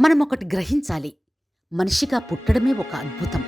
మనం ఒకటి గ్రహించాలి. మనిషిగా పుట్టడమే ఒక అద్భుతం.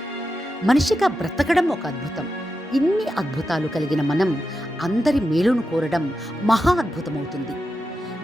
మనిషిగా బ్రతకడం ఒక అద్భుతం. ఇన్ని అద్భుతాలు కలిగిన మనం అందరి మేలును కోరడం మహా అద్భుతమవుతుంది.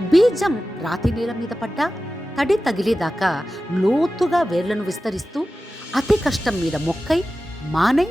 బీజం రాతి నేల మీద పడ్డా తడి తగిలేదాకా లోతుగా వేర్లను విస్తరిస్తూ అతి కష్టం మీద మొక్కై మానై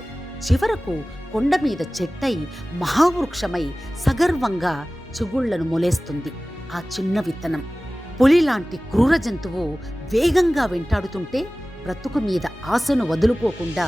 చివరకు కొండ మీద చెట్టై మహావృక్షమై సగర్వంగా చిగుళ్ళను మొలేస్తుంది. ఆ చిన్న విత్తనం. పులి లాంటి క్రూర జంతువు వేగంగా వెంటాడుతుంటే బ్రతుకు మీద ఆశను వదులుకోకుండా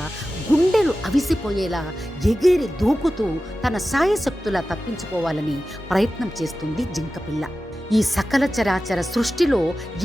గుండెలు అవిసిపోయేలా ఎగిరి దూకుతూ తన సాయశక్తులా తప్పించుకోవాలని ప్రయత్నం చేస్తుంది జింకపిల్ల. ఈ సకల చరాచర సృష్టిలో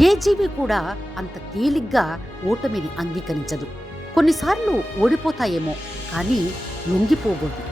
ఏ జీవి కూడా అంత తేలిగ్గా ఓటమిని అంగీకరించదు. కొన్నిసార్లు ఓడిపోతాయేమో కానీ లొంగిపోబోదు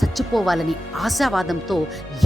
చచ్చిపోవాలని ఆశావాదంతో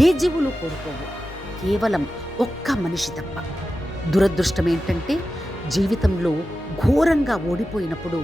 ఏ జీవులు కోరుకోవు కేవలం ఒక్క మనిషి తప్ప. దురదృష్టం ఏంటంటే జీవితంలో ఘోరంగా ఓడిపోయినప్పుడు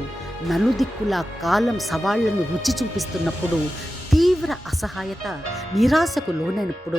నలుదిక్కులా కాలం సవాళ్ళను రుచి చూపిస్తున్నప్పుడు తీవ్ర అసహాయత నిరాశకు లోనైనప్పుడు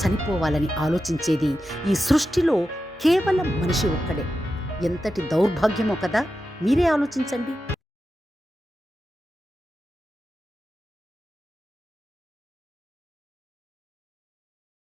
చనిపోవాలని ఆలోచించేది ఈ సృష్టిలో కేవలం మనిషి ఒక్కడే. ఎంతటి దౌర్భాగ్యమో కదా మీరే ఆలోచించండి.